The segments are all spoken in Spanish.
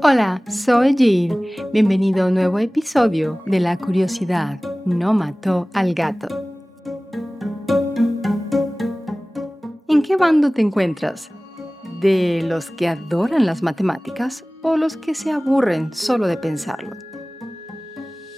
Hola, soy Jill. Bienvenido a un nuevo episodio de La curiosidad no mató al gato. ¿En qué bando te encuentras? ¿De los que adoran las matemáticas o los que se aburren solo de pensarlo?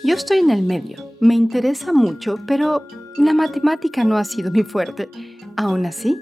Yo estoy en el medio. Me interesa mucho, pero la matemática no ha sido mi fuerte. Aún así,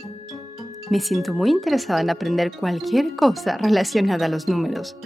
me siento muy interesada en aprender cualquier cosa relacionada a los números.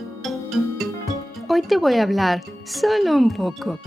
Hoy te voy a hablar solo un poco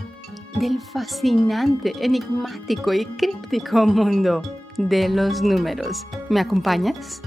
del fascinante, enigmático y críptico mundo de los números. ¿Me acompañas?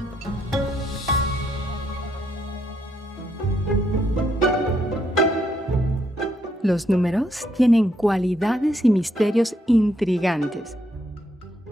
Los números tienen cualidades y misterios intrigantes.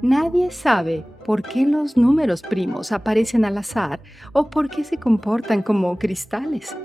Nadie sabe por qué los números primos aparecen al azar o por qué se comportan como cristales.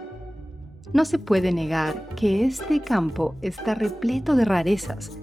No se puede negar que este campo está repleto de rarezas.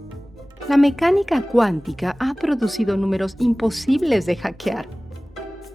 La mecánica cuántica ha producido números imposibles de hackear.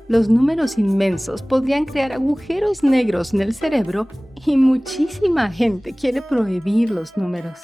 Los números inmensos podrían crear agujeros negros en el cerebro y muchísima gente quiere prohibir los números.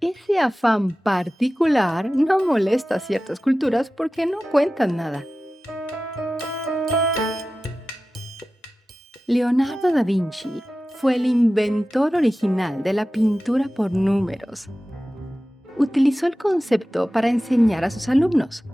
Ese afán particular no molesta a ciertas culturas porque no cuentan nada. Leonardo da Vinci fue el inventor original de la pintura por números. Utilizó el concepto para enseñar a sus alumnos.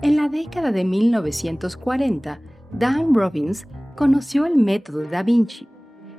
En la década de 1940, Dan Robbins conoció el método Da Vinci.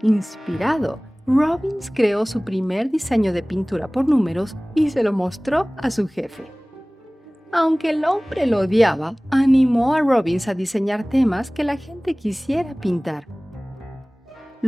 Inspirado, Robbins creó su primer diseño de pintura por números y se lo mostró a su jefe. Aunque el hombre lo odiaba, animó a Robbins a diseñar temas que la gente quisiera pintar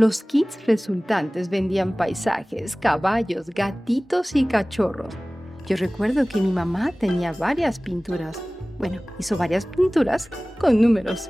los kits resultantes vendían paisajes, caballos, gatitos y cachorros. Yo recuerdo que mi mamá tenía varias pinturas. Bueno, hizo varias pinturas con números.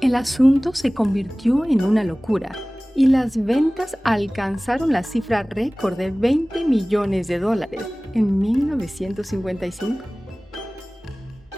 El asunto se convirtió en una locura y las ventas alcanzaron la cifra récord de 20 millones de dólares en 1955.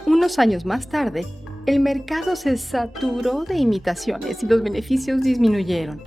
Unos años más tarde, el mercado se saturó de imitaciones y los beneficios disminuyeron.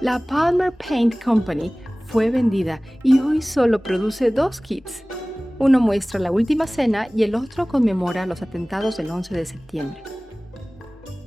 La Palmer Paint Company fue vendida y hoy solo produce dos kits. Uno muestra la última cena y el otro conmemora los atentados del 11 de septiembre.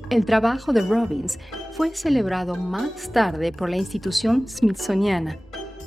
El trabajo de Robbins fue celebrado más tarde por la institución Smithsoniana,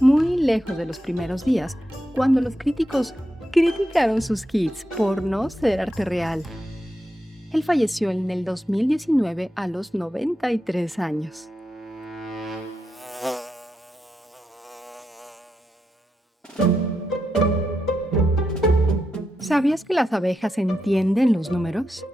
muy lejos de los primeros días, cuando los críticos criticaron sus kits por no ser arte real. Él falleció en el 2019 a los 93 años. ¿Sabías que las abejas entienden los números?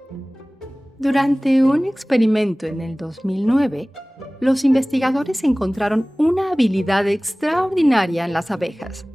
Durante un experimento en el 2009, los investigadores encontraron una habilidad extraordinaria en las abejas.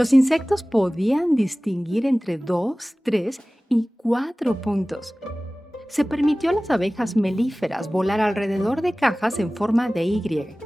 Los insectos podían distinguir entre 2, 3 y cuatro puntos. Se permitió a las abejas melíferas volar alrededor de cajas en forma de Y.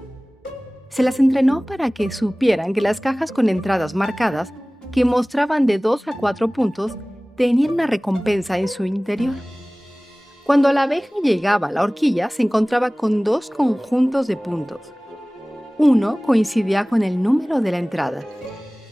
Se las entrenó para que supieran que las cajas con entradas marcadas, que mostraban de 2 a 4 puntos, tenían una recompensa en su interior. Cuando la abeja llegaba a la horquilla, se encontraba con dos conjuntos de puntos. Uno coincidía con el número de la entrada.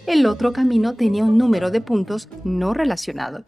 El otro camino tenía un número de puntos no relacionado.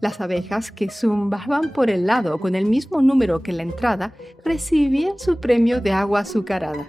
Las abejas que zumbaban por el lado con el mismo número que la entrada recibían su premio de agua azucarada.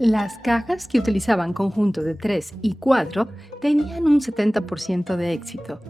Las cajas que utilizaban conjunto de 3 y 4 tenían un 70% de éxito.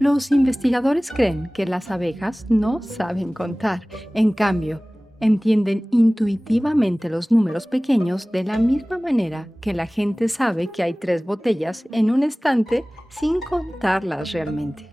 Los investigadores creen que las abejas no saben contar, en cambio, entienden intuitivamente los números pequeños de la misma manera que la gente sabe que hay tres botellas en un estante sin contarlas realmente.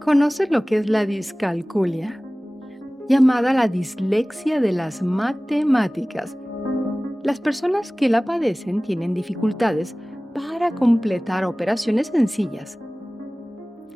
¿Conoces lo que es la discalculia? Llamada la dislexia de las matemáticas. Las personas que la padecen tienen dificultades para completar operaciones sencillas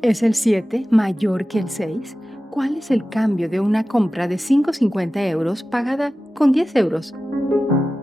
¿Es el 7 mayor que el 6? ¿Cuál es el cambio de una compra de 5,50 euros pagada con 10 euros?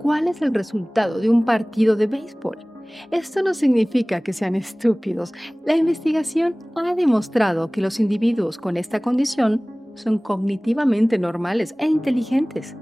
¿Cuál es el resultado de un partido de béisbol? Esto no significa que sean estúpidos. La investigación ha demostrado que los individuos con esta condición son cognitivamente normales e inteligentes.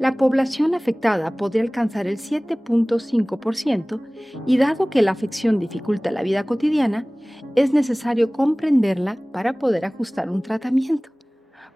La población afectada podría alcanzar el 7.5% y dado que la afección dificulta la vida cotidiana, es necesario comprenderla para poder ajustar un tratamiento.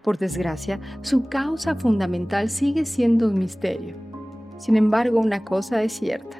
Por desgracia, su causa fundamental sigue siendo un misterio. Sin embargo, una cosa es cierta.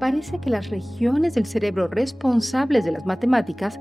Parece que las regiones del cerebro responsables de las matemáticas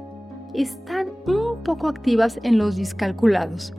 están un poco activas en los discalculados.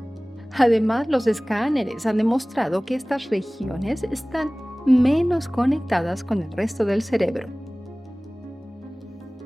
Además, los escáneres han demostrado que estas regiones están menos conectadas con el resto del cerebro.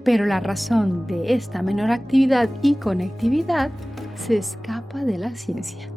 Pero la razón de esta menor actividad y conectividad se escapa de la ciencia.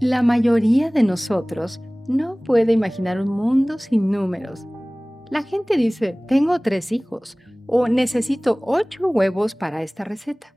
La mayoría de nosotros no puede imaginar un mundo sin números. La gente dice, tengo tres hijos o necesito ocho huevos para esta receta.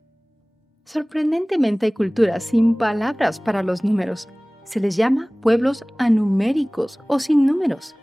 Sorprendentemente hay culturas sin palabras para los números. Se les llama pueblos anuméricos o sin números.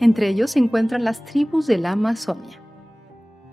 Entre ellos se encuentran las tribus de la Amazonia.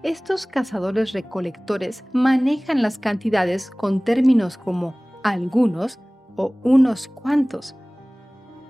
Estos cazadores recolectores manejan las cantidades con términos como algunos o unos cuantos.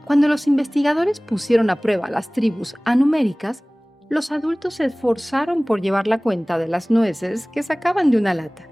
Cuando los investigadores pusieron a prueba las tribus anuméricas, los adultos se esforzaron por llevar la cuenta de las nueces que sacaban de una lata.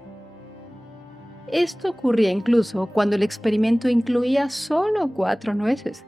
Esto ocurría incluso cuando el experimento incluía solo cuatro nueces.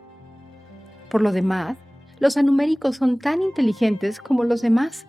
Por lo demás, los anuméricos son tan inteligentes como los demás.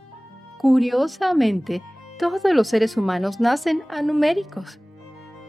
Curiosamente, todos los seres humanos nacen anuméricos.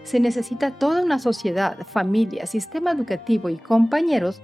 Se necesita toda una sociedad, familia, sistema educativo y compañeros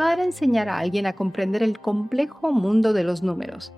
para enseñar a alguien a comprender el complejo mundo de los números.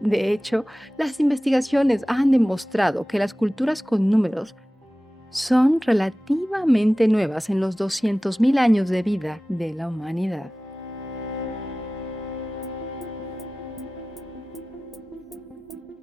De hecho, las investigaciones han demostrado que las culturas con números son relativamente nuevas en los 200.000 años de vida de la humanidad.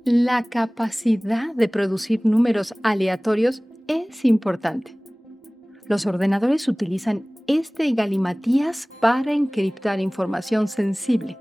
La capacidad de producir números aleatorios es importante. Los ordenadores utilizan este galimatías para encriptar información sensible.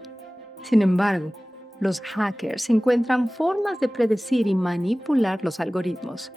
Sin embargo, los hackers encuentran formas de predecir y manipular los algoritmos.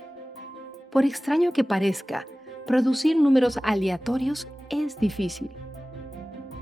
Por extraño que parezca, producir números aleatorios es difícil.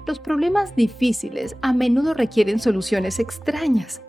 Los problemas difíciles a menudo requieren soluciones extrañas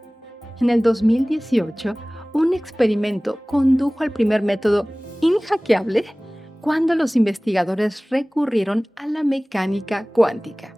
en el 2018, un experimento condujo al primer método inhackeable cuando los investigadores recurrieron a la mecánica cuántica.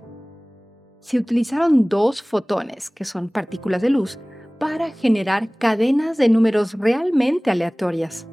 Se utilizaron dos fotones, que son partículas de luz, para generar cadenas de números realmente aleatorias.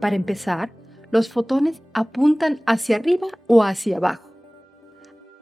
Para empezar, los fotones apuntan hacia arriba o hacia abajo.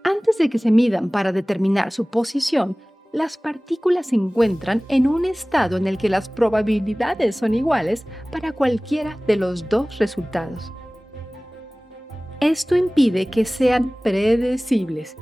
Antes de que se midan para determinar su posición, las partículas se encuentran en un estado en el que las probabilidades son iguales para cualquiera de los dos resultados. Esto impide que sean predecibles.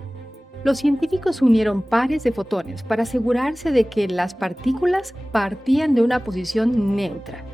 Los científicos unieron pares de fotones para asegurarse de que las partículas partían de una posición neutra.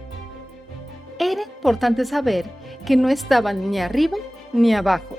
Era importante saber que no estaban ni arriba ni abajo,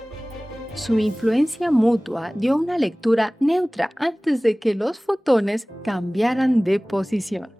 su influencia mutua dio una lectura neutra antes de que los fotones cambiaran de posición.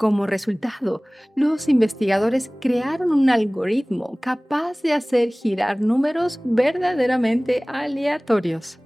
Como resultado, los investigadores crearon un algoritmo capaz de hacer girar números verdaderamente aleatorios.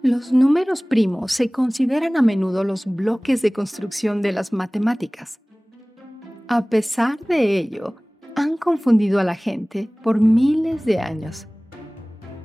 Los números primos se consideran a menudo los bloques de construcción de las matemáticas. A pesar de ello, han confundido a la gente por miles de años.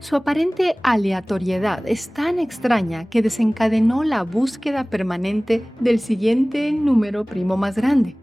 Su aparente aleatoriedad es tan extraña que desencadenó la búsqueda permanente del siguiente número primo más grande.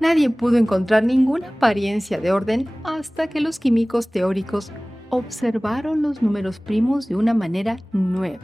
Nadie pudo encontrar ninguna apariencia de orden hasta que los químicos teóricos observaron los números primos de una manera nueva.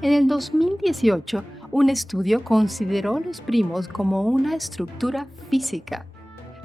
En el 2018, un estudio consideró los primos como una estructura física,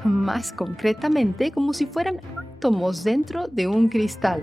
más concretamente como si fueran átomos dentro de un cristal.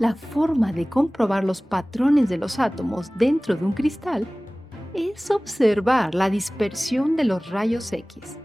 La forma de comprobar los patrones de los átomos dentro de un cristal es observar la dispersión de los rayos X.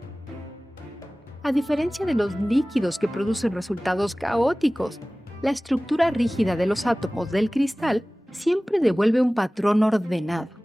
A diferencia de los líquidos que producen resultados caóticos, la estructura rígida de los átomos del cristal siempre devuelve un patrón ordenado.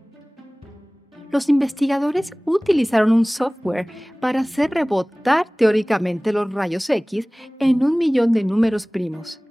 Los investigadores utilizaron un software para hacer rebotar teóricamente los rayos X en un millón de números primos.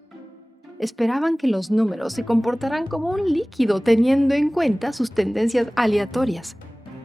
Esperaban que los números se comportaran como un líquido teniendo en cuenta sus tendencias aleatorias.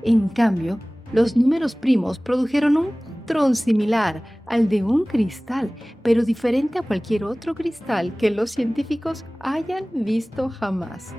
En cambio, los números primos produjeron un patrón similar al de un cristal, pero diferente a cualquier otro cristal que los científicos hayan visto jamás.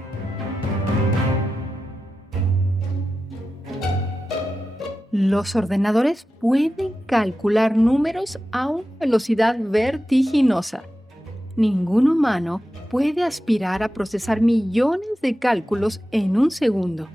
Los ordenadores pueden calcular números a una velocidad vertiginosa. Ningún humano puede aspirar a procesar millones de cálculos en un segundo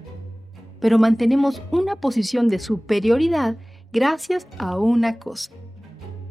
pero mantenemos una posición de superioridad gracias a una cosa.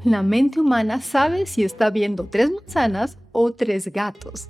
La mente humana sabe si está viendo tres manzanas o tres gatos.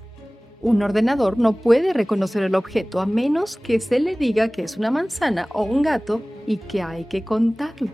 Un ordenador no puede reconocer el objeto a menos que se le diga que es una manzana o un gato y que hay que contarlo.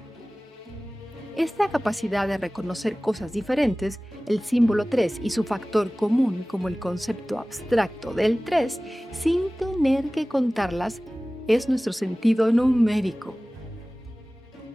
Esta capacidad de reconocer cosas diferentes, el símbolo 3 y su factor común como el concepto abstracto del 3, sin tener que contarlas, es nuestro sentido numérico.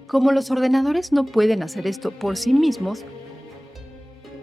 Como los ordenadores no pueden hacer esto por sí mismos,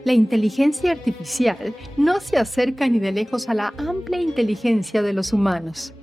la inteligencia artificial no se acerca ni de lejos a la amplia inteligencia de los humanos.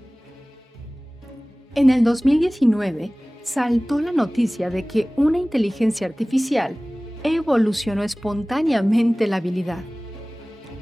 En el 2019 saltó la noticia de que una inteligencia artificial evolucionó espontáneamente la habilidad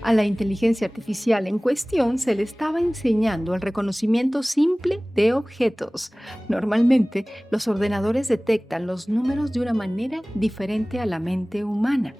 a la inteligencia artificial en cuestión se le estaba enseñando el reconocimiento simple de objetos. Normalmente, los ordenadores detectan los números de una manera diferente a la mente humana.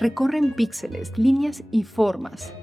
Recorren píxeles, líneas y formas.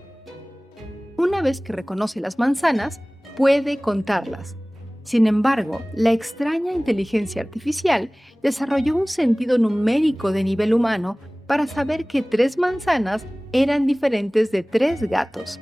Una vez que reconoce las manzanas, puede contarlas. Sin embargo, la extraña inteligencia artificial desarrolló un sentido numérico de nivel humano para saber que tres manzanas eran diferentes de tres gatos,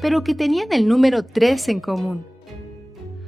pero que tenían el número 3 en común.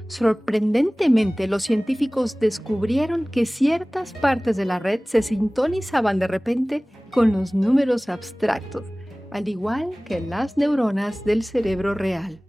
Sorprendentemente, los científicos descubrieron que ciertas partes de la red se sintonizaban de repente con los números abstractos, al igual que las neuronas del cerebro real.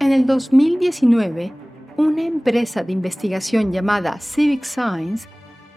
En el 2019, una empresa de investigación llamada Civic Science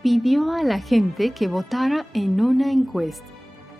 pidió a la gente que votara en una encuesta.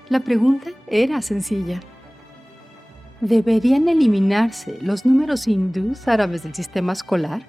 La pregunta era sencilla. ¿Deberían eliminarse los números hindús árabes del sistema escolar?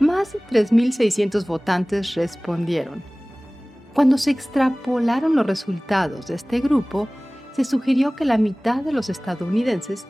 Más de 3.600 votantes respondieron. Cuando se extrapolaron los resultados de este grupo, se sugirió que la mitad de los estadounidenses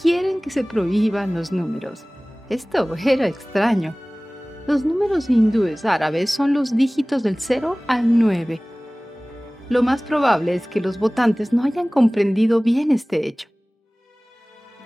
quieren que se prohíban los números esto era extraño. Los números hindúes árabes son los dígitos del 0 al 9. Lo más probable es que los votantes no hayan comprendido bien este hecho.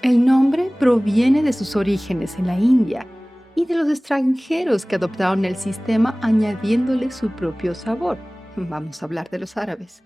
El nombre proviene de sus orígenes en la India y de los extranjeros que adoptaron el sistema añadiéndole su propio sabor. Vamos a hablar de los árabes.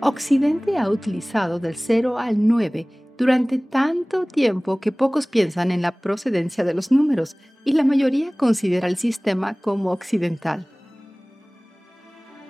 Occidente ha utilizado del 0 al 9 durante tanto tiempo que pocos piensan en la procedencia de los números y la mayoría considera el sistema como occidental.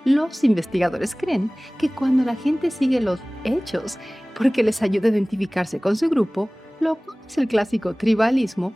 Los investigadores creen que cuando la gente sigue los hechos porque les ayuda a identificarse con su grupo, lo cual es el clásico tribalismo,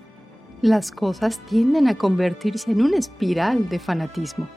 las cosas tienden a convertirse en una espiral de fanatismo.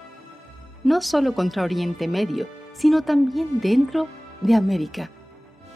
No solo contra Oriente Medio, sino también dentro de América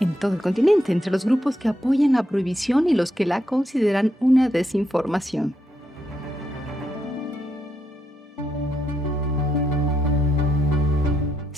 en todo el continente, entre los grupos que apoyan la prohibición y los que la consideran una desinformación.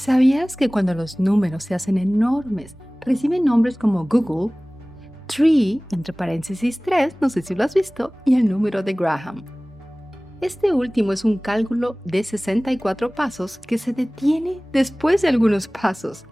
¿Sabías que cuando los números se hacen enormes, reciben nombres como Google, Tree, entre paréntesis 3, no sé si lo has visto, y el número de Graham? Este último es un cálculo de 64 pasos que se detiene después de algunos pasos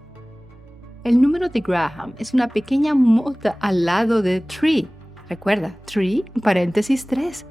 el número de Graham es una pequeña mota al lado de tree. Recuerda, tree, paréntesis 3.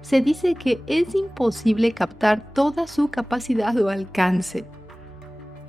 Se dice que es imposible captar toda su capacidad o alcance.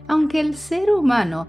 Aunque el ser humano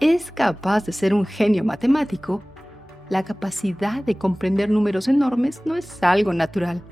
es capaz de ser un genio matemático, la capacidad de comprender números enormes no es algo natural.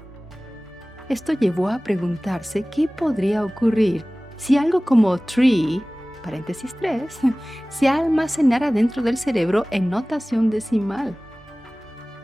Esto llevó a preguntarse qué podría ocurrir si algo como tree, paréntesis 3, se almacenara dentro del cerebro en notación decimal.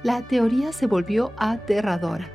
La teoría se volvió aterradora.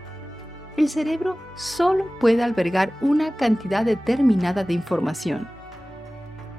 El cerebro solo puede albergar una cantidad determinada de información.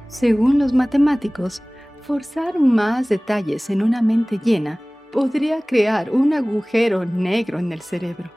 Según los matemáticos, forzar más detalles en una mente llena podría crear un agujero negro en el cerebro.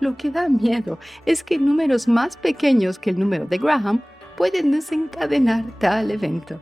Lo que da miedo es que números más pequeños que el número de Graham pueden desencadenar tal evento.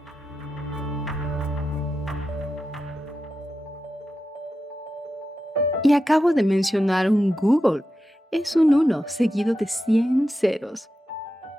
Y acabo de mencionar un Google. Es un 1 seguido de 100 ceros.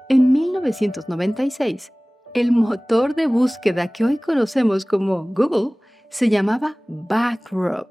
En 1996, el motor de búsqueda que hoy conocemos como Google se llamaba Backrub.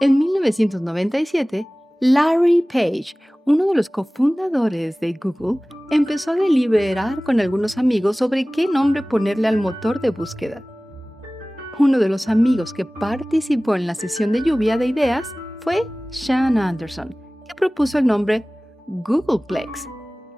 En 1997, Larry Page, uno de los cofundadores de Google, empezó a deliberar con algunos amigos sobre qué nombre ponerle al motor de búsqueda. Uno de los amigos que participó en la sesión de lluvia de ideas fue Sean Anderson, que propuso el nombre Googleplex,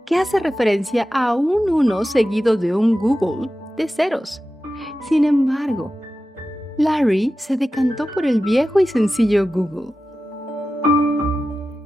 que hace referencia a un 1 seguido de un Google de ceros. Sin embargo, Larry se decantó por el viejo y sencillo Google.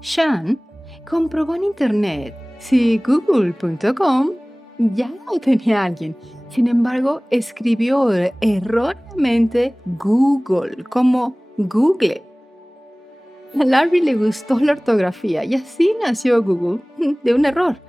Sean comprobó en Internet si google.com ya lo tenía alguien. Sin embargo, escribió erróneamente Google como Google. A Larry le gustó la ortografía y así nació Google de un error.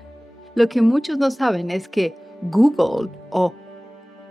Lo que muchos no saben es que Google o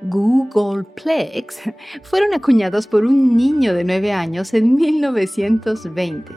Googleplex fueron acuñados por un niño de 9 años en 1920.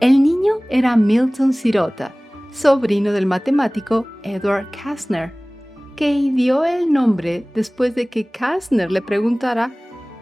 El niño era Milton Sirota, sobrino del matemático Edward Kastner, que dio el nombre después de que Kastner le preguntara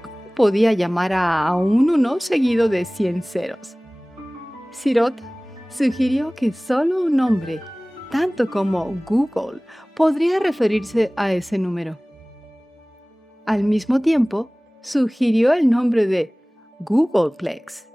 cómo podía llamar a un 1 seguido de 100 ceros. Sirota sugirió que solo un nombre, tanto como Google, podría referirse a ese número. Al mismo tiempo, sugirió el nombre de Googleplex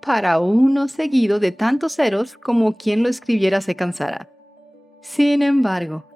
para uno seguido de tantos ceros como quien lo escribiera se cansara. Sin embargo,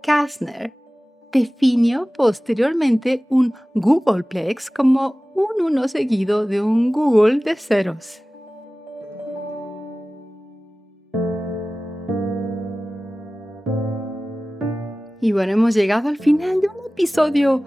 Kastner definió posteriormente un Googleplex como un uno seguido de un Google de ceros. Y bueno, hemos llegado al final de un episodio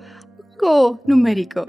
numérico.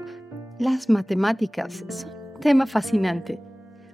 Las matemáticas son un tema fascinante,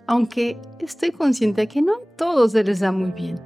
aunque estoy consciente que no a todos se les da muy bien.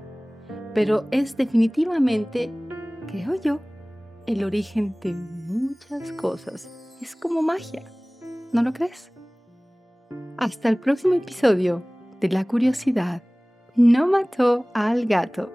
Pero es definitivamente, creo yo, el origen de muchas cosas. Es como magia, ¿no lo crees? Hasta el próximo episodio de La curiosidad no mató al gato.